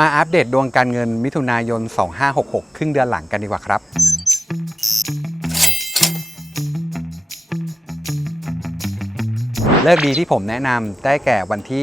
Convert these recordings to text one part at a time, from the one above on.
มาอัปเดตดวงการเงินมิถุนายน 2566 ครึ่งเดือนหลังกันดีกว่าครับ เลิกดีที่ผมแนะนำได้แก่วันที่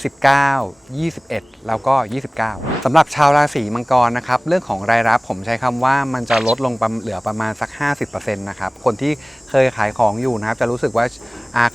19 21 แล้วก็ 29สำหรับชาวราศีมังกรนะครับ เรื่องของรายรับผมใช้คำว่ามันจะลดลงปเหลือประมาณสัก 50%นะครับ คนที่เคยขายของอยู่นะครับ จะรู้สึกว่า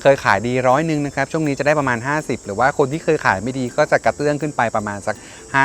เคยขายดีร้อยหนึ่งนะครับ ช่วงนี้จะได้ประมาณ 50 หรือว่าคนที่เคยขายไม่ดีก็จะกระเตื้องขึ้นไปประมาณสัก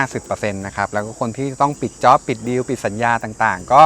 50%นะครับ แล้วก็คนที่ต้องปิดจ็อบปิดดีลปิดสัญญาต่างๆ ก็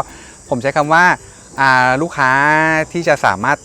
ผมใช้คำว่าอ่าลูกค้าที่จะสามารถ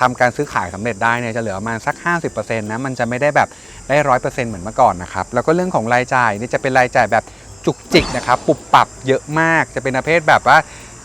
ทำการซื้อขายสำเร็จได้เนี่ยจะเหลือประมาณสัก 50%นะมันจะไม่ได้แบบ ได้ร้อยเปอร์เซ็นต์เหมือนเมื่อก่อนนะครับแล้วก็เรื่องของรายจ่ายนี่จะเป็นรายจ่ายแบบจุกจิกนะครับปุบปรับเยอะมากจะเป็นประเภทแบบว่า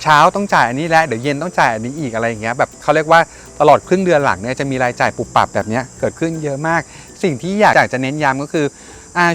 เช้าต้องจ่ายอันนี้แล้วเดี๋ยวเย็นต้องจ่ายอันนี้อีกอะไรอย่างเงี้ยแบบเขาเรียกว่าตลอดครึ่งเดือนหลังเนี่ยจะมีรายจ่ายปุบปรับแบบเนี้ยเกิดขึ้นเยอะมาก สิ่งที่อยากจะเน้นย้ำก็คือ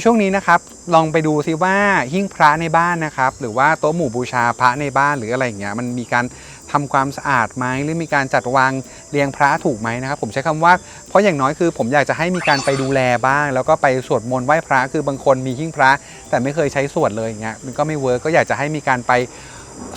ช่วงนี้นะครับลองไปดูซิว่าหิ้งพระในบ้านนะครับ หรือว่าโต๊ะหมู่บูชาพระในบ้านหรืออะไรอย่างเงี้ยมันมีการทำความสะอาดไหมหรือมีการจัดวางเรียงพระถูกไหมนะครับ ผมใช้คำว่าเพราะอย่างน้อยคือ ผมอยากจะให้มีการไปดูแลบ้าง แล้วก็ไปสวดมนต์ไหว้พระคือบางคนมีหิ้งพระ แต่ไม่เคยใช้สวดเลยอย่างเงี้ยมันก็ไม่เวิร์กก็อยากจะให้มีการไป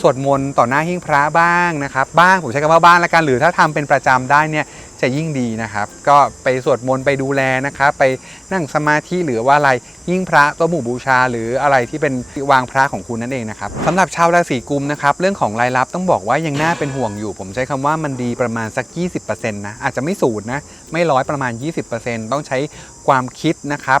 สวดมนต์ต่อหน้าหิ้งพระบ้างนะครับบ้างผมใช้คำว่าบ้างละกันหรือถ้าทำเป็นประจำได้เนี่ย จะยิ่งดีนะครับ ก็ไปสวดมนต์ไปดูแลนะครับ ไปนั่งสมาธิหรือว่าอะไรหิ้งพระโตัวหมู่บูชา หรืออะไรที่เป็นวางพระของคุณนั่นเองนะครับสำหรับชาวราศีกุมนะครับเรื่องของรายรับต้องบอกว่ายังน่าเป็นห่วงอยู่ ผมใช้คำว่ามันดีประมาณสัก 20%นะอาจจะไม่ศูนย์นะไม่ร้อยประมาณ 20%ต้องใช้ความคิดนะครับ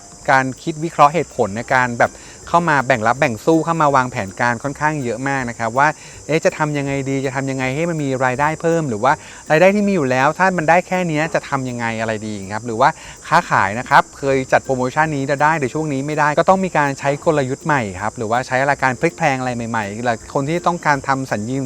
การคิดวิเคราะห์เหตุผลในการแบบ เข้ามาแบ่งรับแบ่งสู้เข้ามาวางแผนการค่อนข้างเยอะมากนะครับว่าเอ๊ะจะทำยังไงดีจะทำยังไงให้มันมีรายได้เพิ่ม หรือว่ารายได้ที่มีอยู่แล้ว ถ้ามันได้แค่นี้จะทำยังไงอะไรดีครับหรือว่าค้าขายนะครับเคยจัดโปรโมชั่นนี้จะได้แต่ช่วงนี้ไม่ได้ก็ต้องมีการใช้กลยุทธ์ใหม่ครับหรือว่าใช้อะไรการพลิกแพลงอะไรใหม่ๆหรือคนที่ต้องการทำสัญญิ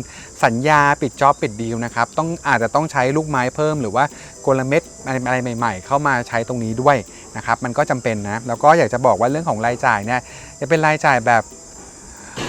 สัญญาปิดจ็อบปิดดีลนะครับต้องอาจจะต้องใช้ลูกไม้เพิ่ม หรือว่ากลเม็ดอะไรใหม่ ๆ เข้ามาใช้ตรงนี้ด้วย นะครับมันก็จำเป็นนะแล้วก็อยากจะบอกว่าเรื่องของรายจ่ายเนี่ยจะเป็นรายจ่ายแบบ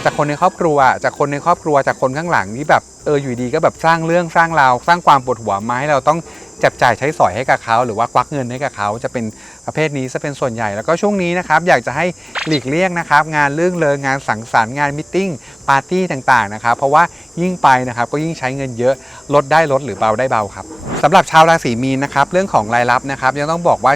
จากคนในครอบครัวจากคนในครอบครัวจากคนข้างหลังที่แบบเอออยู่ดีก็แบบสร้างเรื่องสร้างราวสร้างความปวดหัวมาให้เราต้องจับจ่ายใช้สอยให้กับเขาหรือว่าควักเงินให้กับเขาจะเป็นประเภทนี้จะเป็นส่วนใหญ่แล้วก็ช่วงนี้นะครับอยากจะให้หลีกเลี่ยงนะครับงานเรื่องเลองานสังสรรค์งานมิทติ้งปาร์ตี้ต่างๆนะครับเพราะว่ายิ่งไปนะครับก็ยิ่งใช้เงินเยอะลดได้ลดหรือเบาได้เบาครับสำหรับชาวราศีมีนนะครับเรื่องของรายรับนะครับยังต้องบอกว่า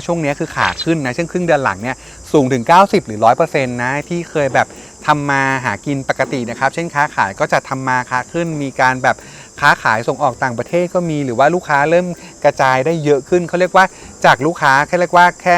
ช่วงนี้คือขาขึ้นนะช่วงครึ่งเดือนหลังเนี่ยสูงถึง 90 หรือ 100%นะที่เคยแบบ ทำมาหากินปกตินะครับ เช่นค้าขายก็จะทำมาค้าขึ้น มีการแบบค้าขายส่งออกต่างประเทศก็มีหรือว่าลูกค้าเริ่มกระจายได้เยอะขึ้นเขาเรียกว่าจากลูกค้าแค่เรียกว่าแค่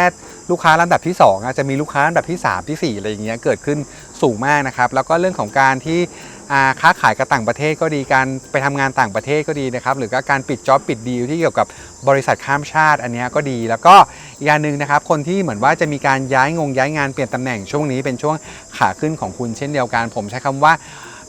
ลูกค้าลำดับที่2อาจจะมีลูกค้าลำดับที่ 3 ที่ 4 อะไรอย่างเงี้ยเกิดขึ้นสูงมากนะครับ แล้วก็เรื่องของการที่ ค้าขายกับต่างประเทศก็ดีการไปทำงานต่างประเทศก็ดีนะครับหรือกการปิดจ็อบปิดดีลที่เกี่ยวกับบริษัทข้ามชาติอันนี้ก็ดี แล้วก็อีกอย่างหนึ่งนะครับคนที่เหมือนว่าจะมีการย้ายงงย้ายงานเปลี่ยนตำแหน่งช่วงนี้เป็นช่วงขาขึ้นของคุณเช่นเดียวกัน ผมใช้คำว่า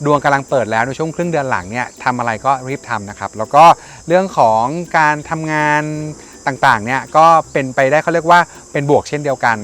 ดวงกำลังเปิดแล้วในช่วงครึ่งเดือนหลังเนี่ยทำอะไรก็รีบทำนะครับ แล้วก็เรื่องของการทำงานต่างๆเนี่ยก็เป็นไปได้เขาเรียกว่าเป็นบวกเช่นเดียวกัน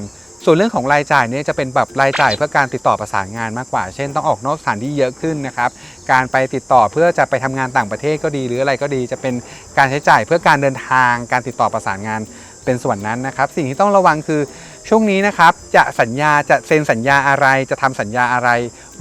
ส่วนเรื่องของรายจ่ายเนี่ยจะเป็นแบบรายจ่ายเพื่อการติดต่อประสานงานมากกว่า เช่นต้องออกนอกสถานที่เยอะขึ้นนะครับ การไปติดต่อเพื่อจะไปทำงานต่างประเทศก็ดี หรืออะไรก็ดีจะเป็นการใช้จ่ายเพื่อการเดินทาง การติดต่อประสานงานเป็นส่วนนั้นนะครับ สิ่งที่ต้องระวังคือช่วงนี้นะครับจะสัญญาจะเซ็นสัญญาอะไร จะทำสัญญาอะไร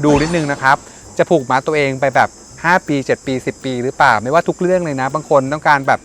ดูนิดนึงนะครับ จะผูกมัดตัวเองไปแบบ 5 ปี 7 ปี 10 ปี หรือเปล่า ไม่ว่าทุกเรื่องเลยนะ บางคนต้องการแบบ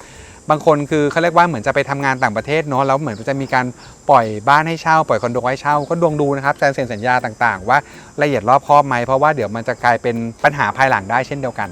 บางคนคือเขาเรียกว่าเหมือนจะไปทำงานต่างประเทศเนาะแล้วเหมือนจะมีการปล่อยบ้านให้เช่า ปล่อยคอนโดให้เช่า ก็ดวงดูนะครับการเซ็นสัญญาต่างๆ ว่าละเอียดรอบคอบไหมเพราะว่าเดี๋ยวมันจะกลายเป็นปัญหาภายหลังได้เช่นเดียวกัน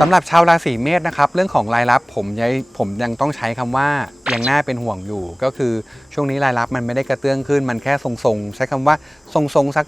สำหรับชาวราศีเมษนะครับเรื่องของรายรับผมยังผมยังต้องใช้คำว่ายังน่าเป็นห่วงอยู่ ก็คือช่วงนี้รายรับมันไม่ได้กระเตื้องขึ้น มันแค่ทรงๆ ใช้คำว่าทรงๆ สัก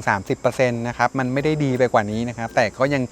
20-30%นะครับมันไม่ได้ดีไปกว่านี้นะครับแต่ก็ยัง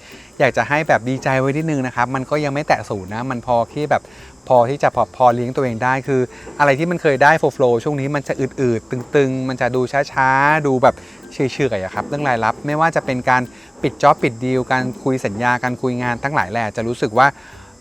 อยากจะให้แบบดีใจไว้นิดนึงนะครับมันก็ยังไม่แตะศูนย์นะมันพอที่แบบ พอที่จะพอพอเลี้ยงตัวเองได้คือ อะไรที่มันเคยได้โฟล์ช่วงนี้มันจะอืดๆ ตึงๆ มันจะดูช้าๆ ดูแบบเฉยๆอะครับเรื่องรายรับไม่ว่าจะเป็นการปิดจ็อบปิดดีลการคุยสัญญาการคุยงานทั้งหลายแหละจะรู้สึกว่า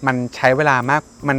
มันใช้เวลามากมัน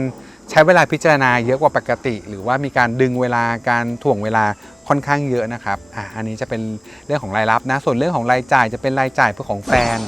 ใช้เวลาพิจารณาเยอะกว่าปกติ หรือว่ามีการดึงเวลาการถ่วงเวลาค่อนข้างเยอะนะครับอะอันนี้จะเป็นเรื่องของรายรับนะส่วนเรื่องของรายจ่ายจะเป็นรายจ่ายเพื่อของแฟน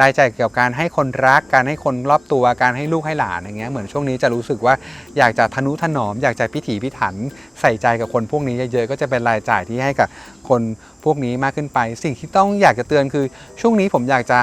รายจ่ายเกี่ยวกับการให้คนรัก การให้คนรอบตัวการให้ลูกให้หลานอย่างเงี้ยเหมือนช่วงนี้จะรู้สึกว่าอยากจะทนุถนอม อยากจะพิถีพิถันใส่ใจกับคนพวกนี้เยอะๆก็จะเป็นรายจ่ายที่ให้กับคนพวกนี้มากขึ้นไป สิ่งที่ต้องอยากจะเตือนคือช่วงนี้ผมอยากจะ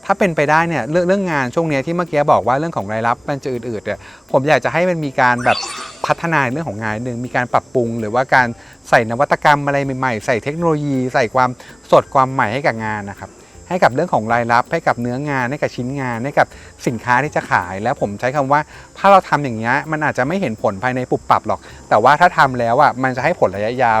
ถ้าเป็นไปได้เนี่ยเรื่องเรื่องงานช่วงนี้ที่เมื่อกี้บอกว่าเรื่องของรายรับมันจะอืดๆเนี่ยผมอยากจะให้มันมีการแบบพัฒนาเรื่องของงานนิดนึงมีการปรับปรุง หรือว่าการใส่นวัตกรรมอะไรใหม่ๆ ใส่เทคโนโลยี ใส่ความสดความใหม่ให้กับงานนะครับ ให้กับเรื่องของรายรับ ให้กับเนื้องานให้กับชิ้นงานให้กับสินค้าที่จะขาย แล้วผมใช้คำว่าถ้าเราทำอย่างเงี้ยมันอาจจะไม่เห็นผลภายในปุบปับหรอก แต่ว่าถ้าทำแล้วอะมันจะให้ผลระยะยาว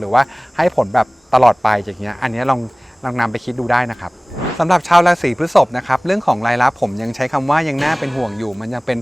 หรือว่าให้ผลแบบตลอดไปอย่างเงี้ยอันนี้ลองลองนำไปคิดดูได้นะครับสำหรับชาวราศีพฤษภนะครับเรื่องของรายรับผมยังใช้คำว่ายังน่าเป็นห่วงอยู่ มันยังเป็น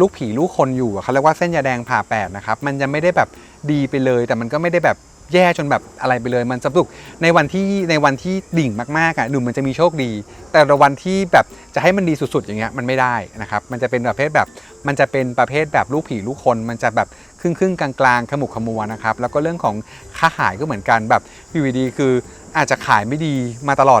ลูกผีลูกคนอยู่เขาเรียกว่าเส้นยาแดงผ่าแปดนะครับมันยังไม่ได้แบบดีไปเลย แต่มันก็ไม่ได้แบบ แย่จนแบบอะไรไปเลย มันสนุกในวันที่ในวันที่ดิ่งมากๆอะดูมันจะมีโชคดี แต่ในวันที่แบบจะให้มันดีสุดๆ อย่างเงี้ยมันไม่ได้นะครับมันจะเป็นประเภทแบบมันจะเป็นประเภทแบบลูกผีลูกคน มันจะแบบครึ่งครึ่งๆกลางๆขมุกขมัวนะครับแล้วก็เรื่องของค่าขายก็เหมือนกันแบบอยู่ดีคืออาจจะขายไม่ดีมาตลอด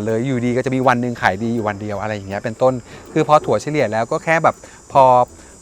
เลยอยู่ดีก็จะมีวันหนึ่งขายดีอยู่วันเดียวอะไรอย่างเงี้ยเป็นต้น คือพอถั่วเฉลี่ยแล้วก็แค่แบบพอ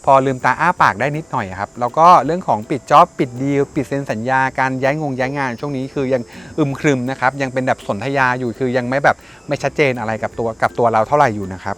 พอลืมตาอ้าปากได้นิดหน่อยครับแล้วก็เรื่องของปิดจ็อบปิดดีลปิดเซ็นสัญญาการย้ายงงย้ายงาน ช่วงนี้คือยังอึมครึมนะครับยังเป็นแบบสนธยาอยู่คือยังไม่แบบไม่ชัดเจนอะไรกับตัวกับตัวเราเท่าไหร่อยู่นะครับ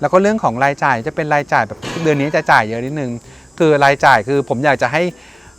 แล้วก็เรื่องของรายจ่ายจะเป็นรายจ่ายแบบเดือนนี้จะจ่ายเยอะนิดนึงคือรายจ่ายคือผมอยากจะให้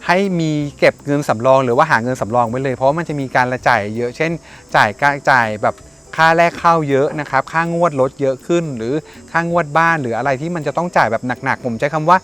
ให้มีเก็บเงินสำรอง หรือว่าหาเงินสำรองไว้เลย เพราะว่ามันจะมีการรายจ่ายเยอะเช่น จ่ายการจ่ายแบบ ค่าแรกเข้าเยอะนะครับค่างวดรถเยอะขึ้น หรือค่างวดบ้านหรืออะไรที่มันจะต้องจ่ายแบบหนักๆผมใช้คำว่า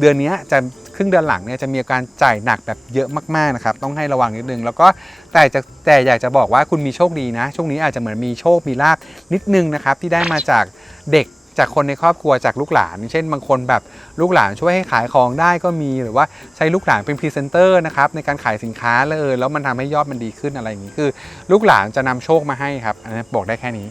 เดือนนี้จะครึ่งเดือนหลังเนี่ยจะมีการจ่ายหนักแบบเยอะมากๆนะครับต้องให้ระวังนิดนึง แล้วก็แต่จะแต่อยากจะบอกว่าคุณมีโชคดีนะ ช่วงนี้อาจจะเหมือนมีโชคมีลาภนิดนึงนะครับที่ได้มาจากเด็ก จากคนในครอบครัวจากลูกหลาน เช่นบางคนแบบลูกหลานช่วยให้ขายของได้ก็มีหรือว่าใช้ลูกหลานเป็นพรีเซนเตอร์นะครับในการขายสินค้าแล้วเออแล้วมันทำให้ยอดมันดีขึ้นอะไรอย่างนี้คือ ลูกหลานจะนำโชคมาให้ครับอันนี้บอกได้แค่นี้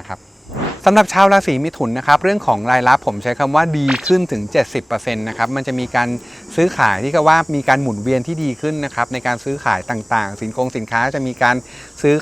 นะครับสำหรับชาวราศีมิถุนนะครับเรื่องของรายรับผมใช้คำว่าดีขึ้นถึง 70%นะครับมันจะมีการซื้อขายที่ก็ว่ามีการหมุนเวียนที่ดีขึ้นนะครับในการซื้อขายต่างๆ สินคงสินค้าจะมีการซื้อ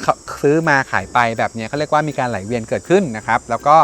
ซื้อมาขายไปแบบนี้เขาเรียกว่ามีการไหลเวียนเกิดขึ้นนะครับแล้วก็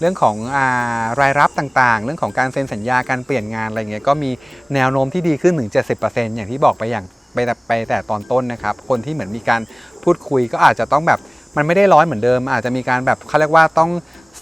เรื่องของอารายรับต่างๆ เรื่องของการเซ็นสัญญาการเปลี่ยนงานอะไรเงี้ยก็มีแนวโน้มที่ดีขึ้นถึง 70%อย่างที่บอกไปอย่างไปแต่ไปแต่ตอนต้นนะครับ คนที่เหมือนมีการพูดคุยก็อาจจะต้องแบบมันไม่ได้ร้อยเหมือนเดิม อาจจะมีการแบบเขาเรียกว่าต้อง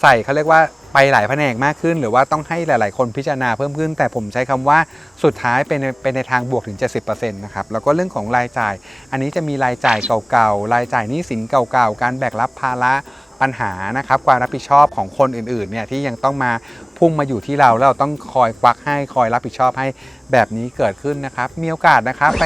ใส่เขาเรียกว่าไปหลายแผนกมากขึ้น หรือว่าต้องให้หลาย ๆ คนพิจารณาเพิ่มขึ้น แต่ผมใช้คำว่าสุดท้ายเป็นในเป็นในทางบวกถึง 70%นะครับแล้วก็เรื่องของรายจ่าย อันนี้จะมีรายจ่ายเก่าๆรายจ่ายหนี้สินเก่าๆ การแบกรับภาระ ปัญหานะครับความรับผิดชอบของคนอื่นๆเนี่ยที่ยังต้องมาพุ่งมาอยู่ที่เราแล้วเราต้องคอยควักให้คอยรับผิดชอบให้แบบนี้เกิดขึ้นนะครับ มีโอกาสนะครับไป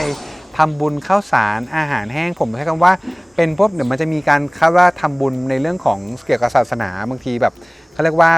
ทำบุญข้าวสารอาหารแห้งผมใช้คำว่าเป็นพวกเดี๋ยวมันจะมีการคาดว่าทำบุญในเรื่องของเกี่ยวกับศาสนาบางทีแบบเขาเรียกว่า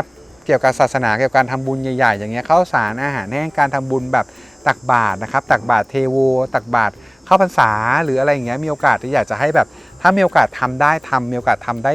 เกี่ยวกับศาสนาเกี่ยวกับการทำบุญใหญ่ๆ อย่างเงี้ยข้าวสารอาหารแห้งการทำบุญแบบตักบาตรนะครับตักบาตรเทโวตักบาตรเข้าพรรษาหรืออะไรอย่างเงี้ยมีโอกาสที่อยากจะให้แบบถ้ามีโอกาสทำได้ทำมีโอกาสทำได้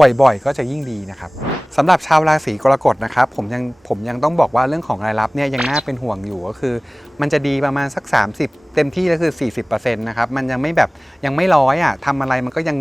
บ่อยๆ ก็จะยิ่งดีนะครับสำหรับชาวราศีกรกฎนะครับผมยังผมยังต้องบอกว่าเรื่องของรายรับเนี่ยยังน่าเป็นห่วงอยู่ก็คือ มันจะดีประมาณสัก 30 เต็มที่ก็คือ 40%นะครับมันยังไม่แบบยังไม่ร้อยอะทำอะไรมันก็ยัง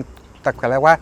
ตะกเรียกว่า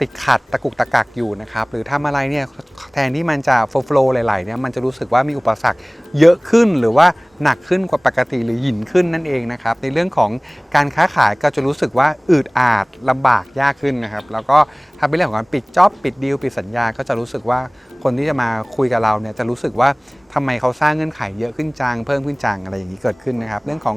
ติดขัดตะกุกตะกักอยู่นะครับหรือทำอะไรเนี่ยแทนที่มันจะโฟล์ฟลไหลๆเนี่ยมันจะรู้สึกว่ามีอุปสรรคเยอะขึ้นหรือว่าหนักขึ้นกว่าปกติหรือหยินขึ้นนั่นเองนะครับในเรื่องของการค้าขายก็จะรู้สึกว่าอืดอาดลำบากยากขึ้นนะครับแล้วก็ถ้าเป็นเรื่องของการปิดจ็อบปิดดีลปิดสัญญาก็จะรู้สึกว่าคนที่จะมาคุยกับเราเนี่ยจะรู้สึกว่าทำไมเขาสร้างเงื่อนไขเยอะขึ้นจังเพิ่มขึ้นจังอะไรอย่างนี้เกิดขึ้นนะครับเรื่องของ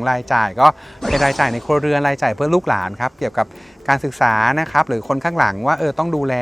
รายจ่ายก็เป็นรายจ่ายในครัวเรือนรายจ่ายเพื่อลูกหลานครับเกี่ยวกับการศึกษานะครับหรือคนข้างหลังว่าเออต้องดูแล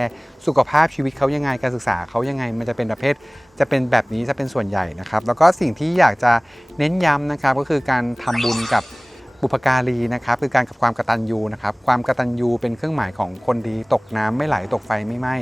สุขภาพชีวิตเขายังไงการศึกษาเขายังไงมันจะเป็นประเภท จะเป็นแบบนี้จะเป็นส่วนใหญ่นะครับ แล้วก็สิ่งที่อยากจะเน้นย้ำนะครับ ก็คือการทำบุญกับบุพการีนะครับคือการกับความกตัญญูนะครับความกตัญญูเป็นเครื่องหมายของคนดีตกน้ำไม่ไหลตกไฟไม่ไหม้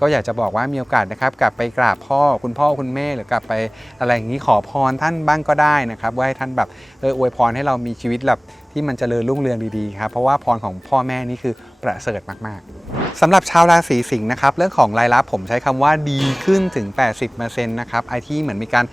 ก็อยากจะบอกว่ามีโอกาสนะครับกลับไปกราบพ่อคุณพ่อคุณแม่หรือกลับไปอะไรอย่างนี้ขอพรท่านบ้างก็ได้นะครับว่าให้ท่านแบบเอออวยพรให้เรามีชีวิตแบบ ที่มันจเจริญรุ่งเรืองดีๆครับเพราะว่าพรของพ่อแม่นี่คือประเสริฐมากๆสำหรับชาวราศีสิงห์นะครับเรื่องของรายรับผมใช้คำว่าดีขึ้นถึง 80%นะครับไอที่เหมือนมีการ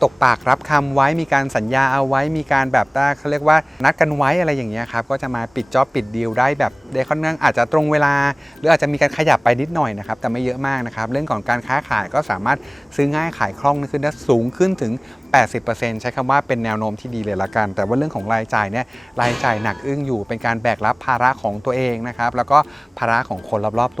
ตกปากรับคำไว้มีการสัญญาเอาไว้มีการแบบเขาเรียกว่านัดกันไว้อะไรอย่างเงี้ยครับก็จะมาปิดจ็อบปิดดีลได้แบบได้ค่อนข้างอาจจะตรงเวลา หรืออาจจะมีการขยับไปนิดหน่อยนะครับแต่ไม่เยอะมากนะครับเรื่องของการค้าขายก็สามารถซื้อง่ายขายคล่องขึ้นได้สูงขึ้นถึง80%ใช้คำว่าเป็นแนวโน้มที่ดีเลยละกัน แต่ว่าเรื่องของรายจ่ายเนี่ยรายจ่ายหนักอึ้งอยู่เป็นการแบกรับภาระของตัวเองนะครับแล้วก็ภาระของคนรอบๆ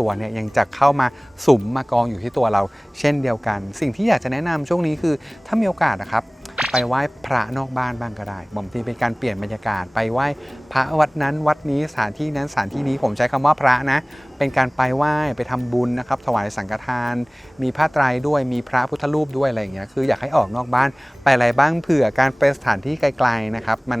ตัวเนี่ยยังจะเข้ามาสุมมากองอยู่ที่ตัวเรา เช่นเดียวกัน สิ่งที่อยากจะแนะนำช่วงนี้คือถ้ามีโอกาสนะครับ ไปไหว้พระนอกบ้านบ้างก็ได้บางทีเป็นการเปลี่ยนบรรยากาศไปไหว้พระวัดนั้นวัดนี้สถานที่นั้นสถานที่นี้ผมใช้คำว่าพระนะ เป็นการไปไหว้ไปทำบุญนะครับ ถวายสังฆทาน มีผ้าไตรด้วยมีพระพุทธรูปด้วยอะไรอย่างเงี้ยคืออยากให้ออกนอกบ้านไปอะไรบ้างเผื่อการไปสถานที่ไกลๆนะครับ มัน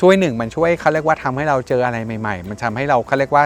ช่วยหนึ่งมันช่วยเขาเรียกว่าทำให้เราเจออะไรใหม่ ๆ มันทำให้เราเขาเรียกว่า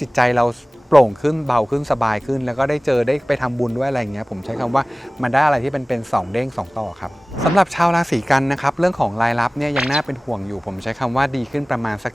จิตใจเรา โปร่งขึ้นเบาขึ้นสบายขึ้น แล้วก็ได้เจอได้ไปทำบุญด้วยอะไรอย่างเงี้ยผมใช้คำว่ามันได้อะไรที่เป็นเป็นสองเด้งสองต่อครับสำหรับชาวราศีกันนะครับเรื่องของรายรับเนี่ยยังน่าเป็นห่วงอยู่ ผมใช้คำว่าดีขึ้นประมาณสัก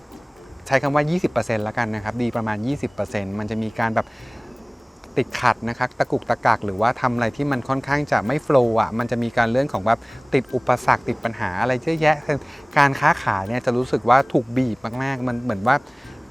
ใช้คำว่า 20%แล้วกันนะครับดีประมาณ 20%มันจะมีการแบบติดขัดนะครับตะกุกตะกักหรือว่าทำอะไรที่มันค่อนข้างจะไม่โฟล์อะมันจะมีการเรื่องของแบบติดอุปสรรคติดปัญหาอะไรเยอะแยะ การค้าขายเนี่ยจะรู้สึกว่าถูกบีบมากๆ มันเหมือนว่า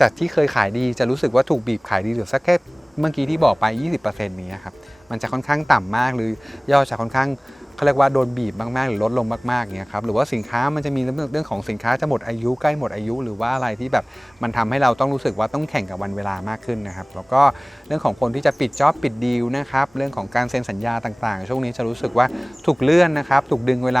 จากที่เคยขายดีจะรู้สึกว่าถูกบีบขายดีเหลือสักแค่เมื่อกี้ที่บอกไป 20%นี้ครับมันจะค่อนข้างต่ำมากหรือยอดจะค่อนข้างเขาเรียกว่าโดนบีบมากๆ หรือลดลงมากๆเนี่ยครับหรือว่าสินค้ามันจะมีเรื่องของสินค้าจะหมดอายุใกล้หมดอายุ หรือว่าอะไรที่แบบมันทำให้เราต้องรู้สึกว่าต้องแข่งกับวันเวลามากขึ้นนะครับแล้วก็เรื่องของคนที่จะปิดจ็อบปิดดีลนะครับเรื่องของการเซ็นสัญญาต่างๆ ช่วงนี้จะรู้สึกว่าถูกเลื่อนนะครับถูกดึงเวล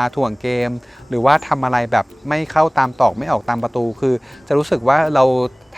าถ่วงเกม หรือว่าทำอะไรแบบไม่เข้าตามตอกไม่ออกตามประตู คือ จะรู้สึกว่าเรา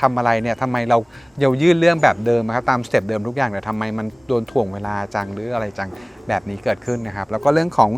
ทำอะไรเนี่ยทำไมเราเยายื่นเรื่องแบบเดิมนะครับตามสเต็ปเดิมทุกอย่างแต่ทำไมมันโดนถ่วงเวลาจังหรืออะไรจังแบบนี้เกิดขึ้นนะครับ แล้วก็เรื่องของ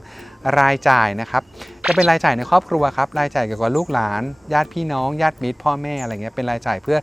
รายจ่ายนะครับ จะเป็นรายจ่ายในครอบครัวครับรายจ่ายเกี่ยวกับลูกหลาน ญาติพี่น้อง ญาติมิตรพ่อแม่อะไรเงี้ยเป็นรายจ่ายเพื่อ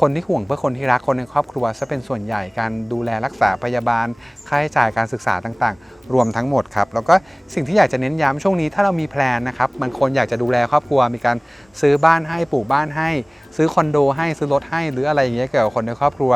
คนที่ห่วงเพื่อคนที่รักคนในครอบครัวซะเป็นส่วนใหญ่การดูแลรักษาพยาบาล ค่าใช้จ่ายการศึกษาต่างๆ รวมทั้งหมดครับ แล้วก็สิ่งที่อยากจะเน้นย้ำช่วงนี้ถ้าเรามีแพลนนะครับบางคนอยากจะดูแลครอบครัว มีการซื้อบ้านให้ปลูกบ้านให้ ซื้อคอนโดให้ซื้อรถให้ หรืออะไรอย่างเงี้ยเกี่ยวกับคนในครอบครัว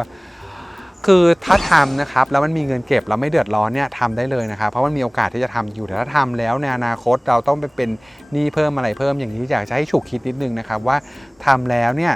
คือถ้าทำนะครับแล้วมันมีเงินเก็บแล้วไม่เดือดร้อนเนี่ยทำได้เลยนะครับเพราะมันมีโอกาสที่จะทำอยู่แต่ถ้าทำแล้วในอนาคตเราต้องไปเป็นหนี้เพิ่มอะไรเพิ่มอย่างนี้อยากจะให้ฉุกคิดนิดนึงนะครับว่าทำแล้วเนี่ย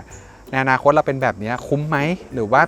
ในอนาคตเราเป็นแบบนี้คุ้มไหมหรือว่า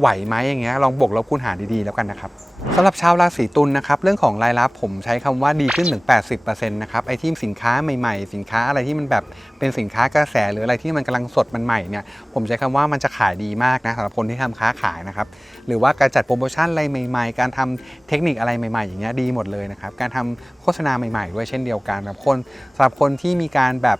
ไหวไหมอย่างเงี้ยลองบวกลบคูณหารดีๆแล้วกันนะครับสำหรับชาวราศีตุลนะครับเรื่องของรายรับผมใช้คำว่าดีขึ้นถึง 80%นะครับไอที่สินค้าใหม่ๆ สินค้าอะไรที่มันแบบเป็นสินค้ากระแสหรืออะไรที่มันกำลังสดมันใหม่เนี่ยผมใช้คำว่ามันจะขายดีมากนะสำหรับคนที่ทำค้าขายนะครับ หรือว่าการจัดโปรโมชั่นอะไรใหม่ๆ การทำเทคนิคอะไรใหม่ๆ อย่างเงี้ยดีหมดเลยนะครับ การทำโฆษณาใหม่ๆ ด้วยเช่นเดียวกันแบบคนสำหรับคนที่มีการแบบ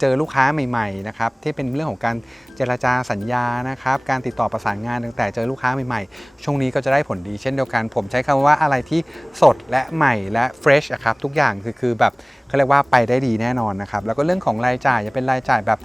เจอลูกค้าใหม่ๆนะครับที่เป็นเรื่องของการเจรจาสัญญานะครับการติดต่อประสานงานตั้งแต่เจอลูกค้าใหม่ๆ ช่วงนี้ก็จะได้ผลดีเช่นเดียวกัน ผมใช้คำว่าอะไรที่สดและใหม่และเฟรชอะครับทุกอย่างคือคือแบบเขาเรียกว่าไปได้ดีแน่นอนนะครับ แล้วก็เรื่องของรายจ่ายจะเป็นรายจ่ายแบบ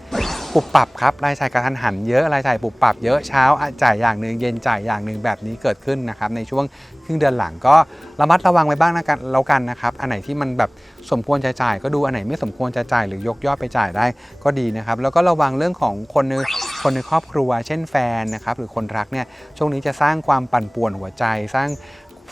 ปุบปรับครับ รายจ่ายกระทันหันเยอะรายจ่ายปุบปรับเยอะเช้าจ่ายอย่างหนึ่งเย็นจ่ายอย่างหนึ่งแบบนี้เกิดขึ้นนะครับในช่วงครึ่งเดือนหลังก็ระมัดระวังไว้บ้างนะกันแล้วกันนะครับ อันไหนที่มันแบบสมควรจะจ่ายก็ดูอันไหนไม่สมควรจะจ่ายหรือยกยอดไปจ่ายได้ก็ดีนะครับ แล้วก็ระวังเรื่องของคนในคนในครอบครัว เช่นแฟนนะครับหรือคนรักเนี่ยช่วงนี้จะสร้างความปั่นป่วนหัวใจสร้าง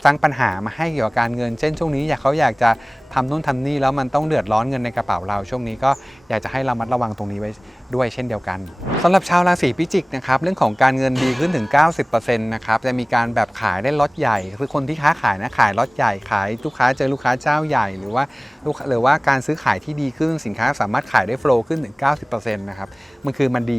สร้างปัญหามาให้เกี่ยวกับการเงิน เช่นช่วงนี้อยากเขาอยากจะทำนู่นทำนี่แล้วมันต้องเดือดร้อนเงินในกระเป๋าเรา ช่วงนี้ก็อยากจะให้เรามัดระวังตรงนี้ไว้ด้วยเช่นเดียวกันสำหรับชาวราศีพิจิกนะครับเรื่องของการเงินดีขึ้นถึง 90%นะครับจะมีการแบบขายได้ล็อตใหญ่ คือคนที่ค้าขายนะขายล็อตใหญ่ขายลูกค้าเจอลูกค้าเจ้าใหญ่ หรือว่าลูกหรือว่าการซื้อขายที่ดีขึ้นสินค้าสามารถขายได้โฟล์ขึ้นถึง 90%นะครับมันคือมันดี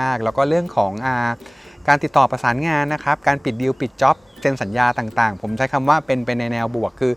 มากๆ แล้วก็เรื่องของอการติดต่อประสานงานนะครับการปิดดีลปิดจ็อบ เซ็นสัญญาต่างๆ ผมใช้คำว่าเป็นไปในแนวบวกคือ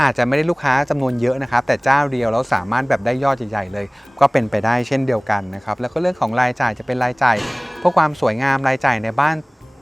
อาจจะไม่ได้ลูกค้าจำนวนเยอะนะครับ แต่เจ้าเดียวแล้วสามารถแบบได้ยอดใหญ่ๆเลย ก็เป็นไปได้เช่นเดียวกันนะครับแล้วก็เรื่องของรายจ่ายจะเป็นรายจ่ายเพื่อความสวยงามรายจ่ายในบ้าน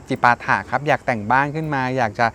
จิปาถะครับอยากแต่งบ้านขึ้นมา อยากจะ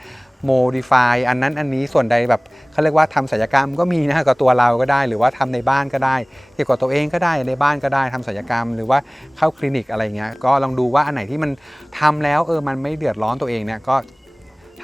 โมดิฟายอันนั้นอันนี้ส่วนใดแบบเขาเรียกว่าทำศัลยกรรมก็มีนะกับตัวเราก็ได้ หรือว่าทำในบ้านก็ได้ เกี่ยวกับตัวเองก็ได้ในบ้านก็ได้ทำศัลยกรรม หรือว่าเข้าคลินิกอะไรเงี้ยก็ลองดูว่าอันไหนที่มันทำแล้วเออมันไม่เดือดร้อนตัวเองเนี่ยก็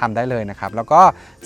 ทำได้เลยนะครับ แล้วก็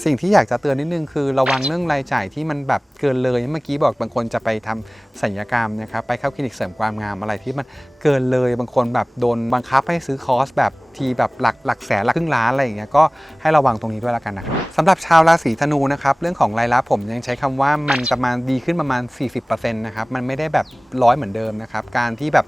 สิ่งที่อยากจะเตือนนิดนึงคือระวังเรื่องรายจ่ายที่มันแบบเกินเลยเมื่อกี้บอกบางคนจะไปทำศัลยกรรมนะครับไปเข้าคลินิกเสริมความงามอะไรที่มันเกินเลยบางคนแบบโดนบังคับให้ซื้อคอร์สแบบทีแบบหลักหลักแสนหลักครึ่งล้านอะไรอย่างเงี้ยก็ให้ระวังตรงนี้ด้วยแล้วกันนะครับสำหรับชาวราศีธนูนะครับเรื่องของรายรับผมยังใช้คำว่ามันประมาณดีขึ้นประมาณ 40%นะครับมันไม่ได้แบบร้อยเหมือนเดิมนะครับการที่แบบ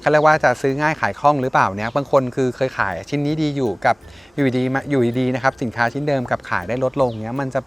เขาเรียกว่าจะซื้อง่ายขายคล่องหรือเปล่าเนี่ยบางคนคือเคยขายชิ้นนี้ดีอยู่กับอยู่ดีมาอยู่ดีนะครับสินค้าชิ้นเดิมกับขายได้ลดลงเนี้ยมันจะ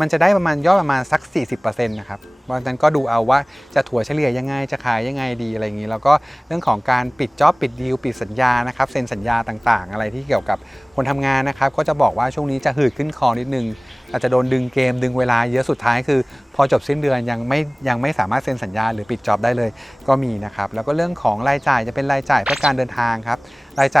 มันจะได้ประมาณยอดประมาณสัก 40%นะครับเพราะฉะนั้นก็ดูเอาว่าจะถัวเฉลี่ยยังไงจะขายยังไงดีอะไรอย่างนี้ แล้วก็เรื่องของการปิดจ็อบปิดดีลปิดสัญญานะครับเซ็นสัญญาต่างๆ อะไรที่เกี่ยวกับคนทำงานนะครับก็จะบอกว่าช่วงนี้จะหืดขึ้นคอนิดนึงอาจจะโดนดึงเกมดึงเวลาเยอะสุดท้ายคือ พอจบสิ้นเดือนยังไม่ยังไม่สามารถเซ็นสัญญาหรือปิดจ็อบได้เลยก็มีนะครับแล้วก็เรื่องของรายจ่ายจะเป็นรายจ่ายเพื่อการเดินทางครับรายจ่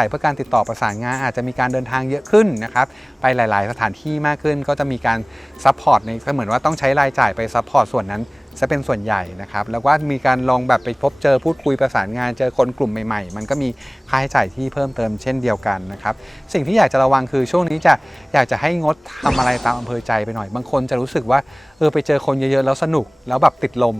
ายเพื่อการติดต่อประสานงาน อาจจะมีการเดินทางเยอะขึ้นนะครับไปหลาย ๆ สถานที่มากขึ้นก็จะมีการซัพพอร์ตในเหมือนว่าต้องใช้รายจ่ายไปซัพพอร์ตส่วนนั้น จะเป็นส่วนใหญ่นะครับ แล้วก็มีการลองแบบไปพบเจอพูดคุยประสานงานเจอคนกลุ่มใหม่ๆ มันก็มีค่าใช้จ่ายที่เพิ่มเติมเช่นเดียวกันนะครับ สิ่งที่อยากจะระวังคือช่วงนี้จะอยากจะให้งดทำอะไรตามอำเภอใจไปหน่อย บางคนจะรู้สึกว่าเออไปเจอคนเยอะๆแล้วสนุกแล้วแบบติดลม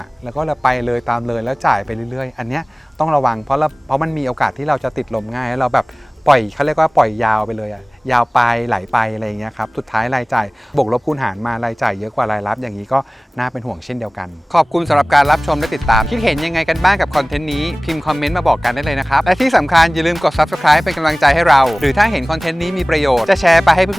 อะแล้วก็เราไปเลยตามเลยแล้วจ่ายไปเรื่อยๆ อันเนี้ยต้องระวังเพราะเราเพราะมันมีโอกาสที่เราจะติดลมง่ายแล้วเราแบบ ปล่อยเขาเรียกว่าปล่อยยาวไปเลยอะยาวไปไหลไปอะไรอย่างเงี้ยครับสุดท้ายรายจ่ายบวกลบคูณหารมารายจ่ายเยอะกว่ารายรับอย่างนี้ก็น่าเป็นห่วงเช่นเดียวกัน ขอบคุณสำหรับการรับชมและติดตาม คิดเห็นยังไงกันบ้างกับคอนเทนต์นี้พิมพ์คอมเมนต์มาบอกกันได้เลยนะครับและที่สำคัญอย่าลืมกด subscribe เป็นกำลังใจให้เรา หรือถ้าเห็นคอนเทนต์นี้มีประโยชน์จะแชร์ไปให้เ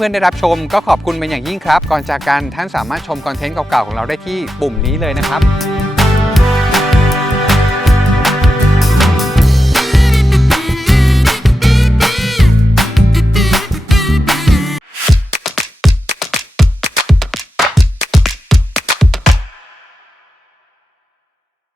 พื่อนๆได้รับชม ก็ขอบคุณเป็นอย่างยิ่งครับ ก่อนจากกันท่านสามารถชมคอนเทนต์เก่าๆของเราได้ที่ปุ่มนี้เลยนะครับ